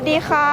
วัสดีค่ะ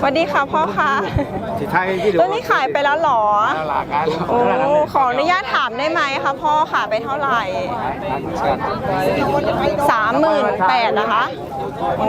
สวัสดีค่ะพ่อค่ะสิไทยที่ดูตัวนี้ขายไปแล้วเหรอตลาดการโอ้ขออนุญาตถามได้ไหมคะพ่อขายไปเท่าไหร่สามหมื่นแปดนะคะโอ้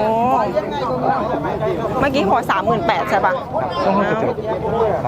เมื่อกี้ขอสามหมื่นแปดใช่ปะ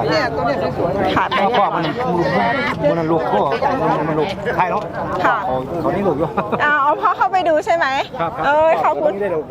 เนี่ยตัวเนี้ยสวยขายไปพ่อมันมันลูกพ่อมันลูกไทยเนาะค่ะเขานี่ลูกอยู่อ้าวเอาพ่อเข้าไป ดูใช่ไหมครับเอ้ยขอบคุณได้ลูก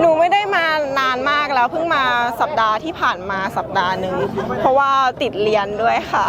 หนูไม่ได้มานานมากแล้วเพิ่งมาสัปดาห์ที่ผ่านมาสัปดาห์หนึ่งเพราะว่าติดเรียนด้วยค่ะ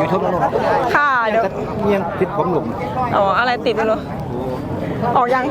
ยูทูบแล้วลูกค่ะเดี๋ยวเมียงติดผมหลุมอ๋ออะไรติดไม่รู้ ออกยัง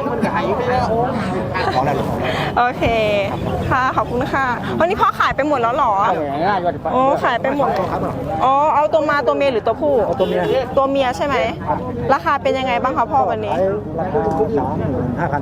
ขอแล้วลูกโอเค ค่ะ ขอบคุณค่ะวันนี้พ่อขายไปหมดแล้วเหรอโอ้ขายไปหมดครับอ๋อเอาตัวมาตัวเมียหรือตัวผู้เอาตัวเมียตัวเมียใช่ไหม ราคาเป็นยังไงบ้างคะพ่อวันนี้ขายราคาสามหมื่นห้าพัน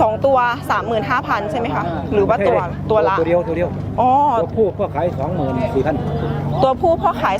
สองตัว35,000ใช่ไหมคะหรือว่าตัวตัวละตัวเดียวตัวเดียวอ๋อตัวผู้ก็ขายสองหมื่นสี่พันตัวผู้พ่อขาย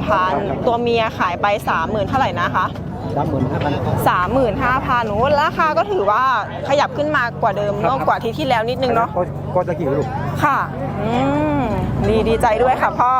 24,000ตัวเมียขายไป30,000เท่าไหร่นะคะ สามหมื่นห้าพัน35,000โอ้ราคาก็ถือว่าขยับขึ้นมากว่าเดิมเมื่อกว่าที่ที่แล้วนิดนึงเนาะก็จะกี่ลูก ค่ะ อืม ดีดีใจด้วยค่ะพ่อ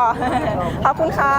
ขอบคุณค่ะ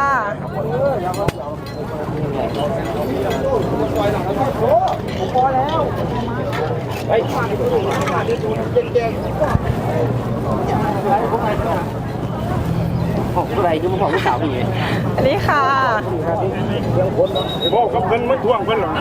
ของอะไรที่มันของลูกสาวนี่อันนี้ค่ะบอกกับเพิ่นมันท่วงเพิ่นเหรอ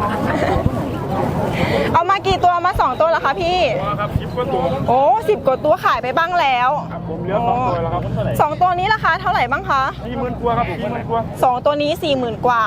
เอามากี่ตัวมาสองตัวแล้วคะพี่ครับคลิปก็ตัวโอ้สิบกว่าตัวขายไปบ้างแล้วครับผมเหลือสองตัวแล้วครับสองตัวนี้ราคาเท่าไหร่บ้างคะสี่หมื่นกว่าครับสี่หมื่นกว่าสองตัวนี้สี่หมื่นกว่า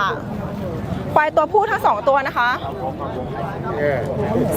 ควายตัวผู้ทั้งสองตัวนะคะ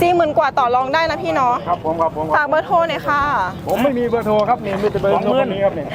สี่หมื่นกว่าต่อรองได้นะพี่เนาะครับผมครับผมฝากเบอร์โทรหน่อยค่ะ ผมไม่มีเบอร์โทรครับนี่มีแต่เบอร์โทรคนนี้ครับนี่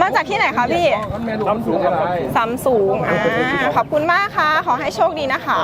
มาจากที่ไหนคะพี่ลำสูงครับซัมสูงอ่าขอบคุณมากค่ะ ขอให้โชคดีนะคะ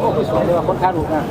โอ้สวยเลยว่าคนค้าลูกนะ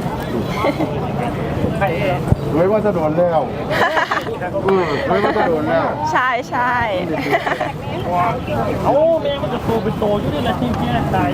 เลยว่าจะโดนแล้วอือเลยว่าจะโดนแล้ว ใช่ใช่เอาแม่มันจะโตเป็นโตอยู่นี่แหละที่แก่ตาย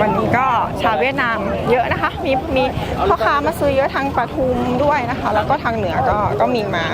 วันนี้ก็ชาวเวียดนามเยอะนะคะ มีมีพ่อค้ามาซื้อเยอะทางปทุมด้วยนะคะ แล้วก็ทางเหนือก็ก็มีมา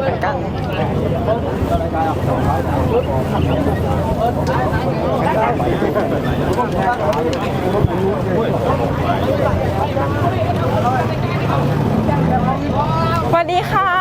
เหมือนกันสวัสดีค่ะ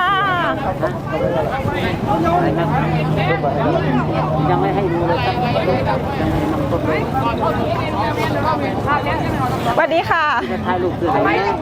ยังไม่ให้ดูเลยครับยังไม่นำต้นเลยสวัสดีค่ะถ่ายรูปคือให้นะ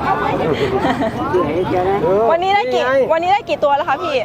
คือให้เจอนะวันนี้ได้กี่วันนี้ได้กี่ตัวแล้วคะพี่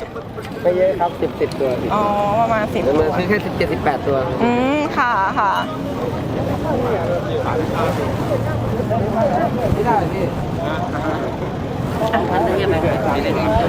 ไม่เยอะครับสิบสิบตัวอ๋อประมาณสิบประมาณซื้อแค่สิบเจ็ดสิบแปดตัว อืมค่ะค่ะ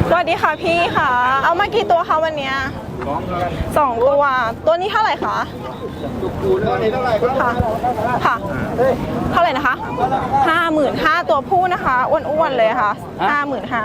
สวัสดีค่ะพี่ค่ะ เอามากี่ตัวคะวันเนี้ยสองตัว ตัวนี้เท่าไหร่คะค่ะค่ะ เท่าไหร่นะคะห้าหมื่นห้าตัวผู้นะคะอ้วนๆเลยค่ะห้าหมื่นห้า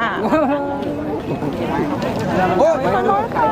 โอ้ยขอโทษค่ะ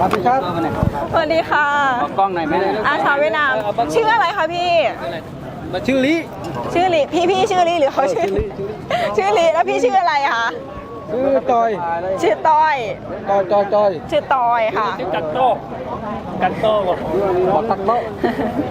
มาพี่ครับสวัสดีค่ะกล้องไหนไหมเนี่ยอาชาวเวียดนามชื่ออะไรคะพี่มาชื่อลิชื่อลิพี่พี่ชื่อลิหรือเขาชื่อ ชื่อลิแล้วพี่ชื่ออะไรคะ ชื่อจอยชื่อต้อย จอยจอยจอยชื่อตอยค่ะกันโตกันโตก่อนบอกตักโต๊ะ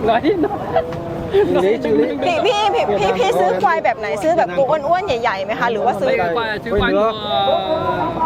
น้อยนิดหน่อยลิชื่อลิพี่พี่พี่พี่พี่ซื้อควายแบบไหนซื้อแบบตัวอ้วนๆใหญ่ๆไหมคะ หรือว่าซื้อชื่อควาย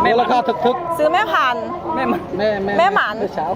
ไม่ราคาทึกซื้อแม่พันธุ์ๆแม่แม่แม่หมัน เช้า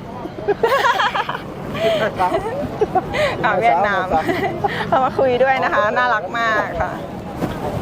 อ่าเวียดนามเรามาคุยด้วยนะคะ น่ารักมากค่ะ ส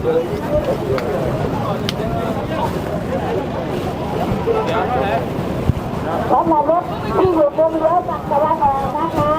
ำหรับรถที่อยู่ตรงเลี้ฝั่งตะวันออกนะคะ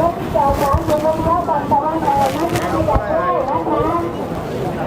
รถที่จอดขวางอยู่ตรงเลี้ฝั่งตะวันออกนะคะที่อยากได้นะคะ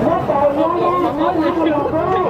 รถใจเลี้ยวแน่รถที่อยากได้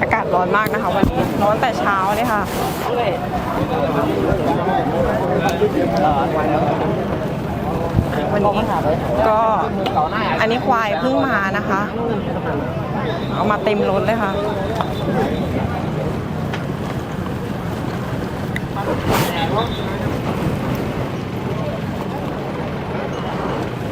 อากาศร้อนมากนะคะวันนี้ ร้อนแต่เช้าเลยค่ะ วันนี้ ก็อันนี้ควายเพิ่งมานะคะ เอามาเต็มรถเลยค่ะ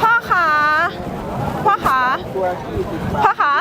พ่อคะพ่อคะพ่อคะ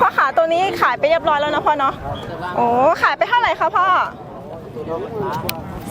พ่อขาตัวนี้ขายไปเรียบร้อยแล้วนะพ่อเนาะโอ้ขายไปเท่าไหร่คะพ่อ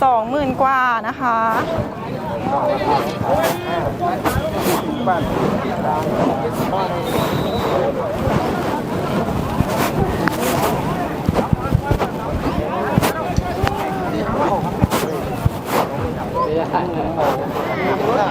สองหมื่นกว่านะคะ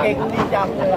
เก่งดีจังเลย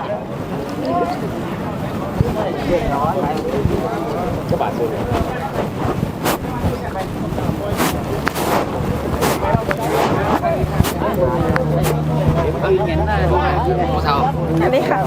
อันนี้ค่ะ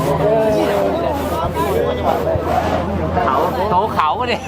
เขาเขาเขาเนี่ย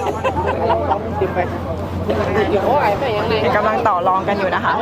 กำลังต่อรองกันอยู่นะคะ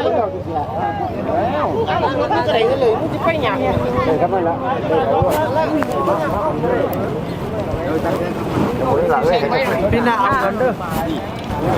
พี่นาเอาเงินเด้อ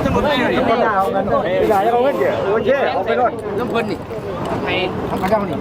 พี่นาเอาเงินเด้อพี่นาเอาเงินเดี๋ยวโอเคเอาไปรถน้ำเพิ่นนี่ไปมาจังนี่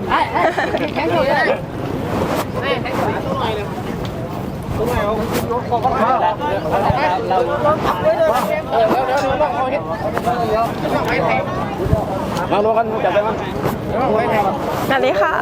มาลงกันจับไปมั้งอันนี้ค่ะ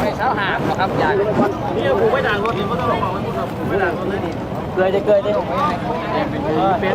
ไม่เช้าหาครับยายนี่ผูไม่ด่างรถนี่มันต้องลงมาไม่ด่างรถนี่เกยจะเกยได้เป็น